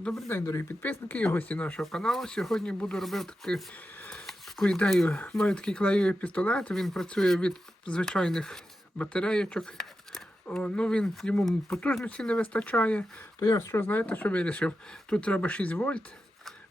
Добрий день, дорогі підписники і гості нашого каналу. Сьогодні буду робити таку, таку ідею. Маю такий клеєвий пістолет. Він працює від звичайних батарейочок. О, ну він йому потужності не вистачає. То я що знаєте, що вирішив? Тут треба 6 вольт,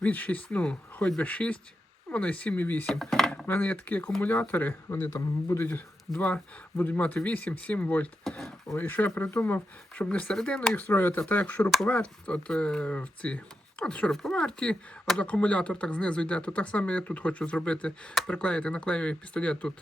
від 6, ну, хоч би 6, воно і 7,8. У мене є такі акумулятори, вони там будуть 2, будуть мати 8-7 вольт. О, і що я придумав, щоб не всередину їх встроювати, а так як шуруповерт, от е, в ці. От шуруповерті, от акумулятор так знизу йде, то так само я тут хочу зробити, приклеїти, наклеюю пістолет тут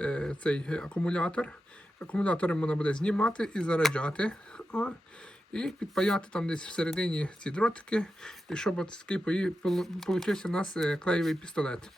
е, цей акумулятор. Акумулятором можна буде знімати і заряджати. О, і підпаяти там десь всередині ці дротики, і щоб от такий получився у нас е, клеєвий пістолет.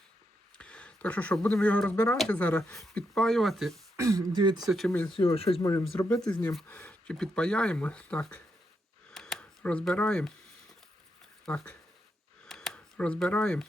Так що що, будемо його розбирати зараз, підпаювати. Дивіться, чи ми з його щось можемо зробити з ним, чи підпаяємо. Так. Розбираємо. Так. Розбираємо.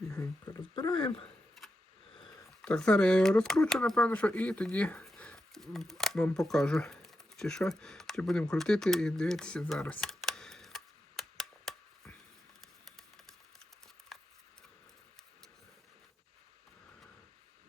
Бігенько розбираємо. Так, зараз я його розкручу, напевно, що і тоді вам покажу, чи що, чи будемо крутити і дивитися зараз.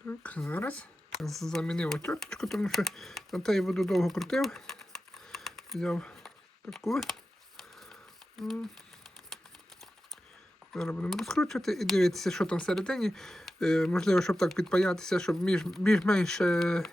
Так, зараз замінив отчеточку, тому що на те я буду довго крутив. Взяв таку. Зараз будемо розкручувати і дивитися, що там всередині. Е, можливо, щоб так підпаятися, щоб більш-менш е,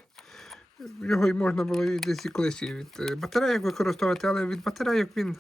його і можна було і десь і колись і від е, батарейок використовувати, але від батарейок він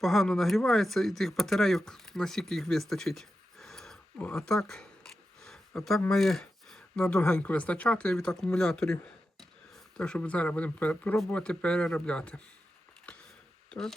погано нагрівається і тих батарейок наскільки їх вистачить. О, а так, а так має надовгенько вистачати від акумуляторів. Так що зараз будемо пробувати переробляти. Так.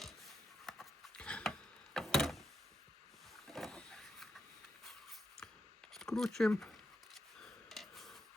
Скручуємо.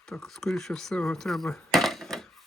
Так, скоріше всього, треба,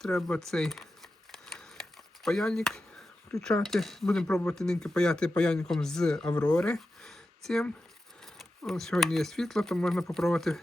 треба цей паяльник включати. Будемо пробувати ниньки паяти паяльником з Аврори. Цим. Сьогодні є світло, то можна попробувати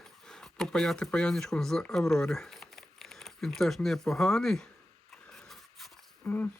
попаяти паяльничком з Аврори. Він теж непоганий. М,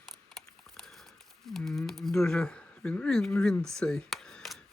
Дуже він, він, він цей,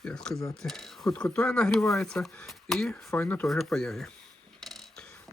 як сказати, хутко нагрівається і файно теж паяє.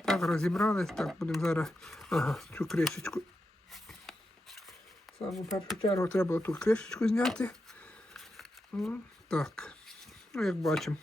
Так, розібрались. Так, будемо зараз ага, цю кришечку. Саме в першу чергу треба ту кришечку зняти. Так. Ну, як бачимо.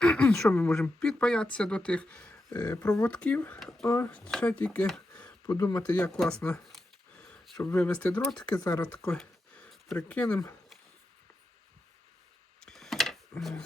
Що ми можемо підпаятися до тих е, проводків. А ще тільки подумати, як класно, щоб вивести дротики. Зараз тако прикинемо.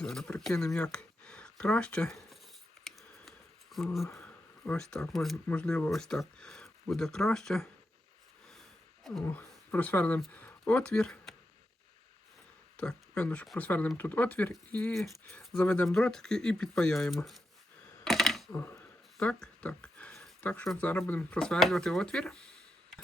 Зараз прикинемо як краще. О, Ось так, можливо, ось так буде краще. О, просверлимо отвір. Так, певно, що просверлимо тут отвір і заведемо дротики і підпаяємо. О, так, так. Так що зараз будемо просверлювати отвір.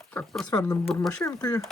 Так, просверлимо бурмашинкою.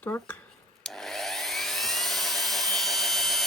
Так.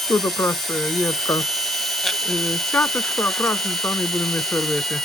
Тут якраз е, є така е, цяточка, якраз там і будемо сверлити.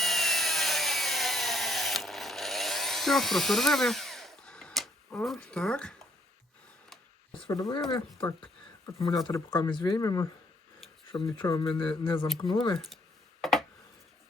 Все, просверлили. Ось так. Сверлили. Так, акумулятори поки ми звіймемо, щоб нічого ми не, не замкнули.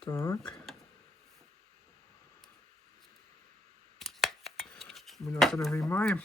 Так. Акумулятори виймаємо.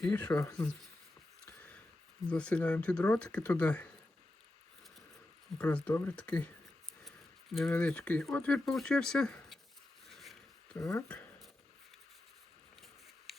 І що? Заселяємо ті дротики туди. Якраз добре такий невеличкий отвір получився. Так.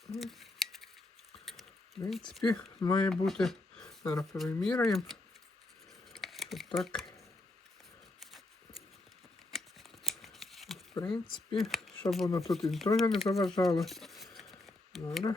Ну, В принципі, має бути. Зараз переміряємо. Так. В принципі, щоб воно тут і теж не заважало. Зараз.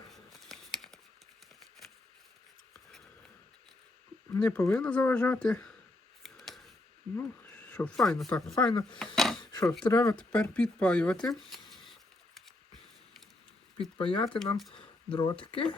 Не повинно заважати. Ну, що, файно, так, файно. Що, треба тепер підпаювати. Підпаяти нам дротики.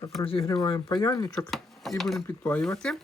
Так, розігріваємо паяльничок і будемо підпаювати.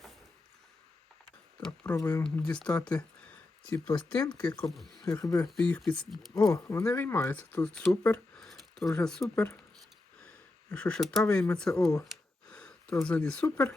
Так, пробуємо дістати ці пластинки, якби їх під... О, вони виймаються. Тут супер. То вже супер. Якщо ще та вийметься, о, то взагалі супер.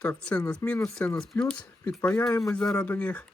Так, це у нас мінус, це у нас плюс. Підпаяємось зараз до них.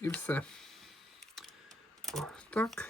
І все. О, так.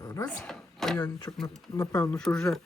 Зараз. Паяничок, напевно, що вже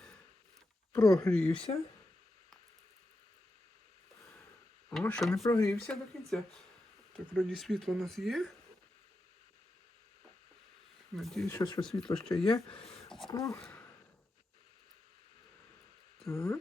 прогрівся. О, ще не прогрівся до кінця. Так, вроді світло у нас є. Надіюсь, що, що світло ще є. О. Так.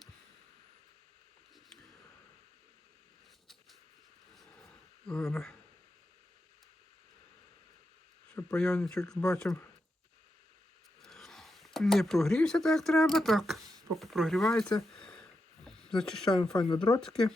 Зараз. Ще паяничок бачимо. Не прогрівся так, як треба. Так, поки прогрівається. Зачищаємо файно дротики.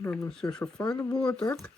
Робимо все, щоб файно було, так.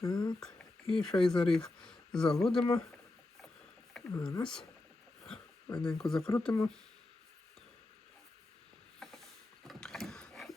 Так. І ще й їх залудимо. Зараз. Файненько закрутимо.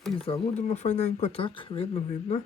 І залудимо файненько, так, видно, видно.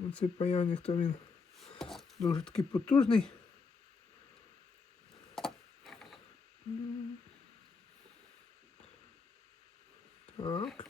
Оцей паяник, то він дуже такий потужний. Так.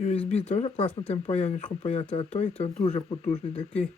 USB теж класно тим паяничком паяти, а той то дуже потужний такий.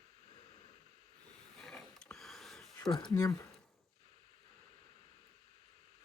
Що ним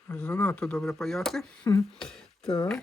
занадто добре паяти. Так.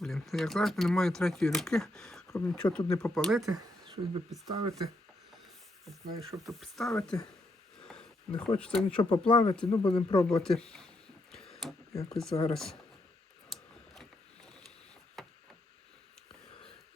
Блін, як завжди немає третьої руки, щоб нічого тут не попалити, щось би підставити. Не знаю, що тут підставити. Не хочеться нічого поплавити, ну будемо пробувати якось зараз.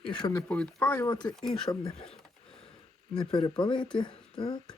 І щоб не повідпаювати, і щоб не, не перепалити. Так.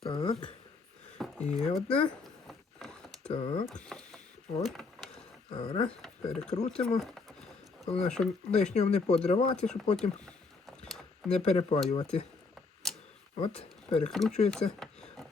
Так. Є одне. Так. Ось. Зараз перекрутимо. Головне, щоб лишнього не подривати, щоб потім не перепаювати. От, перекручується.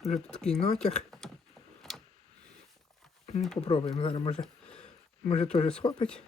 Вже такий натяг. Ну, попробуємо зараз, може. Може теж схопить.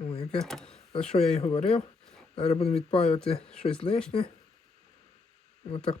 О, яке. За що я і говорив. Зараз будемо відпаювати щось лишнє. Отак.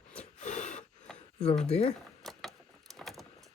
Завжди.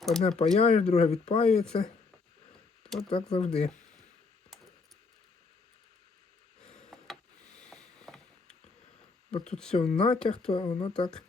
Одне паяєш, друге відпаюється. Отак завжди. Бо тут все натяг, то воно так.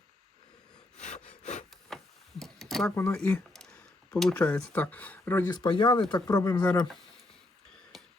Так воно і виходить. Так, вроді спаяли, так пробуємо зараз,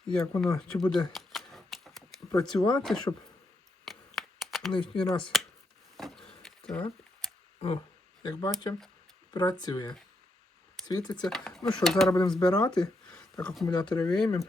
як воно чи буде працювати, щоб лишній раз. Так. О, як бачимо, працює. Світиться. Ну що, зараз будемо збирати. Так, акумулятори виймемо.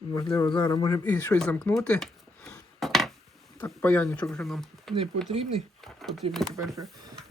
Можливо, зараз можемо і щось замкнути. Так, паяничок вже нам не потрібний. Потрібний тепер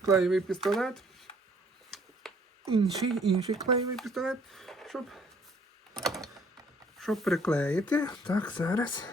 клеєвий пістолет. Інший, інший клеєвий пістолет, щоб, щоб приклеїти. Так, зараз.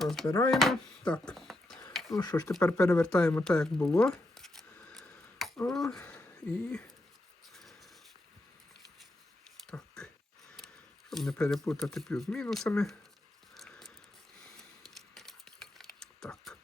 Розбираємо. Так. Ну що ж, тепер перевертаємо так, як було. О, і. Так. Щоб не перепутати плюс з мінусами. Так.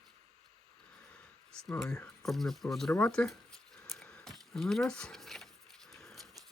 Знаю, щоб не подривати. Зараз.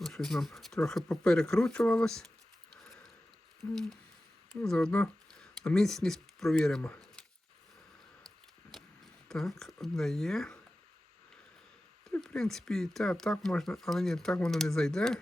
Ну, Щось нам трохи поперекручувалось. Ну, Заодно на міцність провіримо. Так, одне є. Та, в принципі, і та, так можна, але ні, так воно не зайде.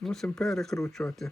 Мусимо перекручувати.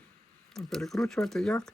Перекручувати як?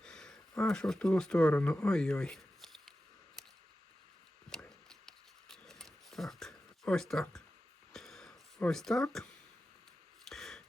Аж в ту сторону. Ой-ой. Так, ось так. Ось так.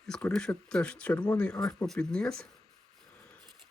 І скоріше теж червоний аж попід.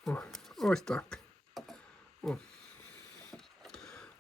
О, ось так. О.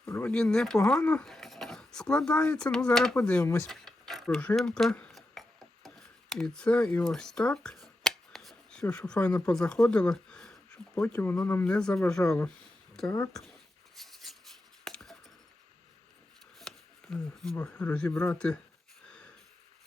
Вроді непогано. складається. Ну, зараз подивимось. Пружинка. І це, і ось так. Все, що файно позаходило, щоб потім воно нам не заважало. Так. Е, розібрати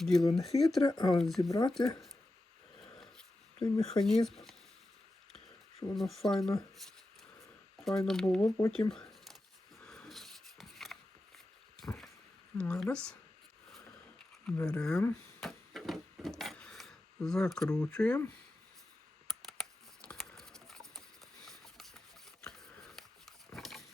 діло не хитре, а от зібрати той механізм, щоб воно файно, файно було потім. Зараз. Беремо. Закручуємо.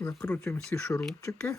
Закручуємо всі шурупчики.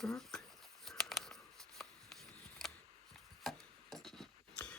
Так.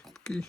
Такий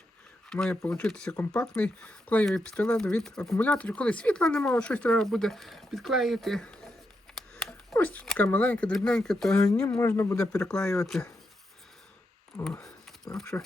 має получитися компактний клеєвий пістолет від акумуляторів. Коли світла немає, щось треба буде підклеїти. Ось така маленька, дрібненька, то ним можна буде переклеювати. О, так що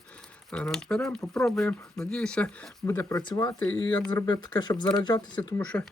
зараз беремо, попробуємо. Надіюся, буде працювати. І я зробив таке, щоб заряджатися, тому що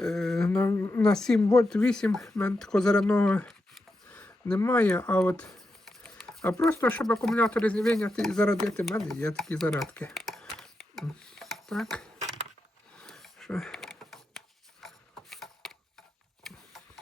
е, на, на 7 вольт 8 в мене такого зарядного немає. А от а просто, щоб акумулятори вийняти і зарядити, в мене є такі зарядки. Так. Що?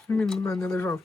Він в мене лежав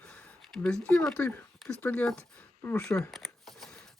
без діла той пістолет, тому що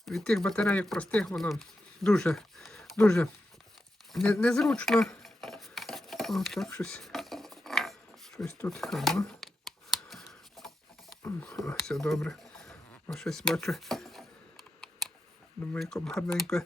від тих батарейок простих воно дуже, дуже не- незручно. О, так щось. Щось тут. Ага. О, все добре. О, щось бачу. Думаю, як гарненько.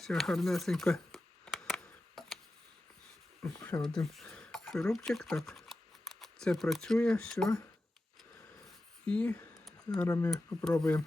Все гарнесенько. Ще один шурупчик. Так. Це працює, все. І зараз ми спробуємо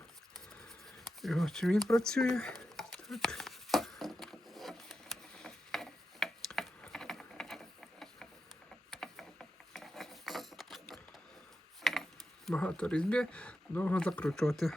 його, чи він працює. Так. Багато різьби, довго закручувати.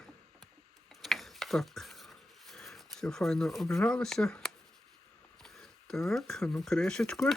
Так. Все файно обжалося. Так, ну кришечку.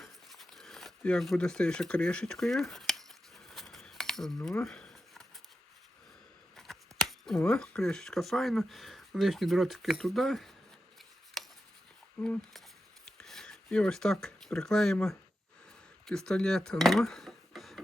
Як буде ще кришечкою? Ну. О, кришечка файна. Лишні дротики туди. І ось так приклеїмо пістолет. Ну.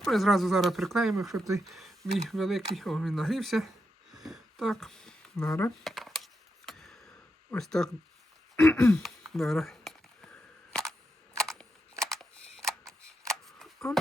Ми зразу зараз приклеїмо, якщо той мій великий, о, він нагрівся. Так, зараз. Ось так. зараз. Оп.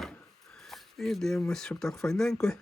І дивимось, щоб так файненько.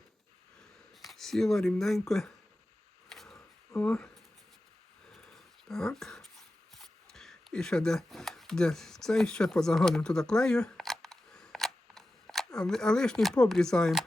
Сіло рівненько. О. Так. І ще де, де цей ще позагонимо туди клею. А, а лишній пообрізаємо.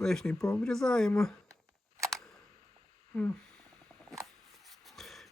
Лишній пообрізаємо.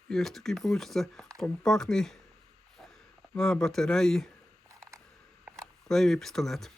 І ось такий вийде компактний на батареї клеєвий пістолет.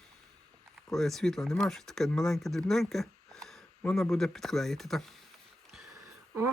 Коли світла немає, щось таке маленьке, дрібненьке, можна буде підклеїти. Так.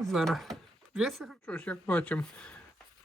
Зараз висохне. Що ж, як бачимо,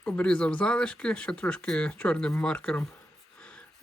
обрізав залишки, ще трошки чорним маркером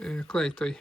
е, клей той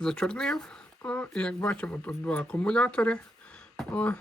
зачорнив. О, як бачимо, тут два акумулятори. О,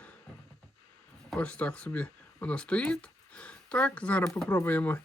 ось так собі воно стоїть. Так, зараз попробуємо,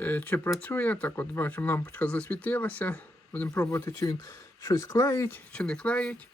е, чи працює. Так, от бачимо, лампочка засвітилася. Будемо пробувати, чи він щось клеїть, чи не клеїть.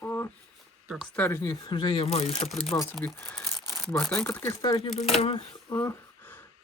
О, так, стержні вже я маю, ще придбав собі багатенько таких стержнів до нього. О,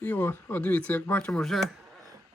і о, о, дивіться, як бачимо, вже,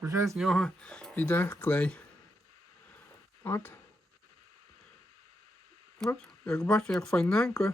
вже з нього йде клей. От. От, як бачите, як файненько.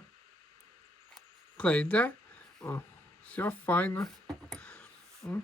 Клей йде. О, все файно.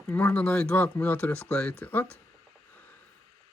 Можна навіть два акумулятори склеїти. От.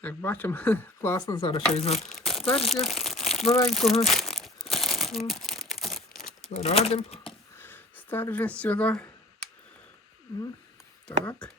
Як бачимо, класно. Зараз ще візьмемо стержня маленького. М, Зарадимо стержня сюди. Так.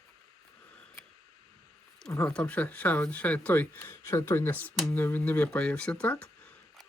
Ага, там ще, ще, ще той, ще той не, не, не випаївся, так?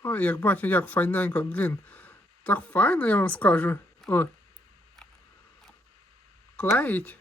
О, як бачу, як файненько, блін. Так файно, я вам скажу. О. Клеїть.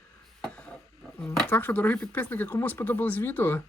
Так що, дорогі підписники, кому сподобалось відео,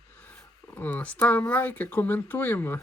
ставимо лайки, коментуємо,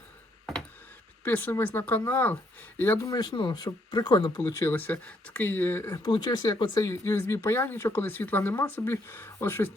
підписуємось на канал. І я думаю, що, ну, що прикольно вийшло. Такий е, получився як оцей USB паяльничок, коли світла нема собі, ось щось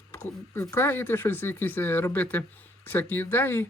клеїти, щось якісь е, робити, всякі ідеї.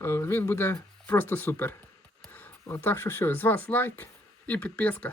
Він буде просто супер. О, Так що що, з вас лайк і підписка.